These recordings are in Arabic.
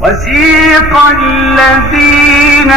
وسيق الذين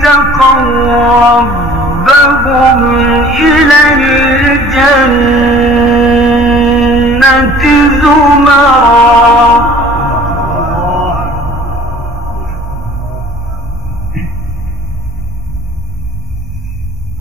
اتقوا ربهم إلى الجنة زمرا.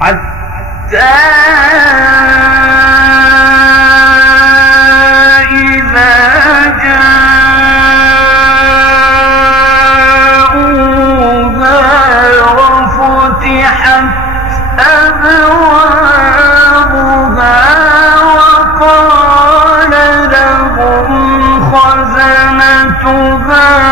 حتى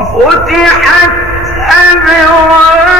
وفتحت أبواب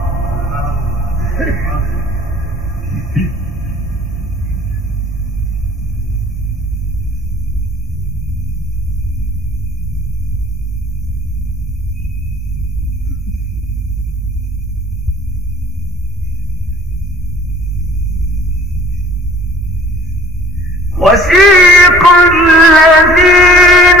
وسيق الذين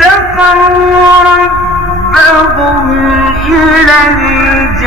اتقوا ربهم إلى الجنة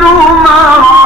زمرا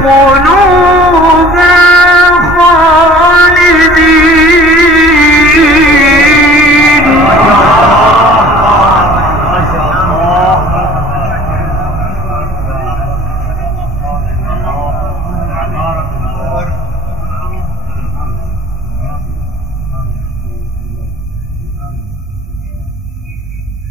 more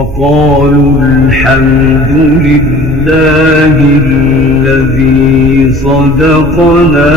وقالوا الحمد لله الذي صدقنا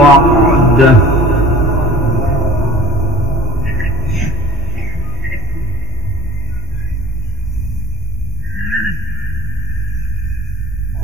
وعده.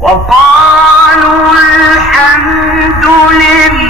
وقالوا الحمد لله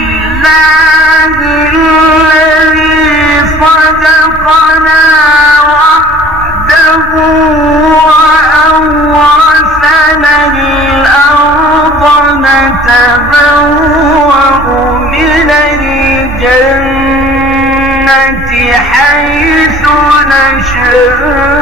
نشاء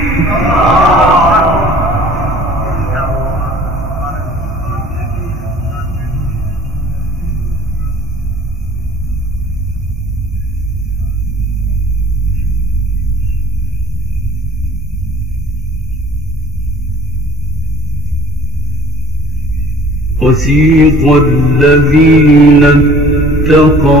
وسيق الذين اتقوا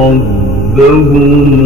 ربهم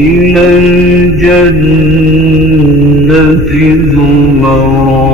إلى الجنة زمرا.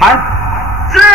حتى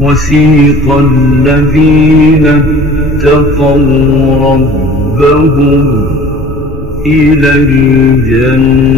وسيق الذين اتقوا ربهم إلى الجنة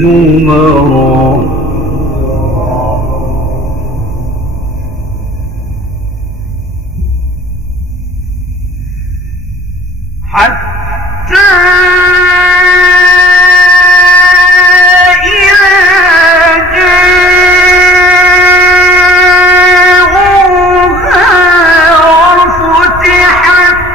زمرًا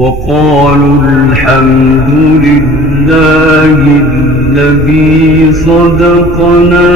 وقالوا الحمد لله الذي صدقنا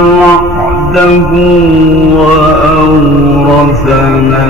وعده وأورثنا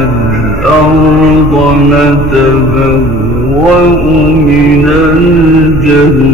الأرض نتبوأ من الجنة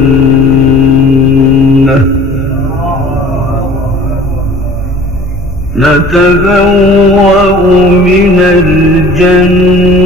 نتبوأ من الجنة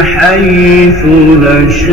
حيث نشاء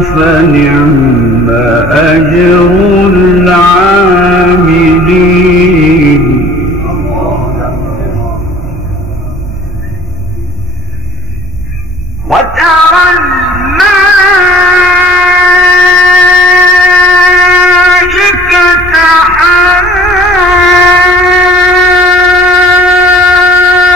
فنعم أجر العاملين.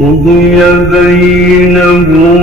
وقضي بينهم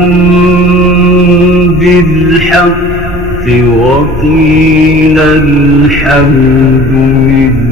بالحق وقيل الحمد لله.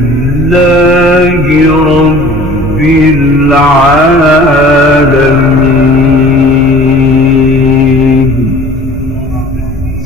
رب العالمين.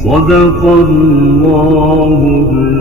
صدق الله العظيم.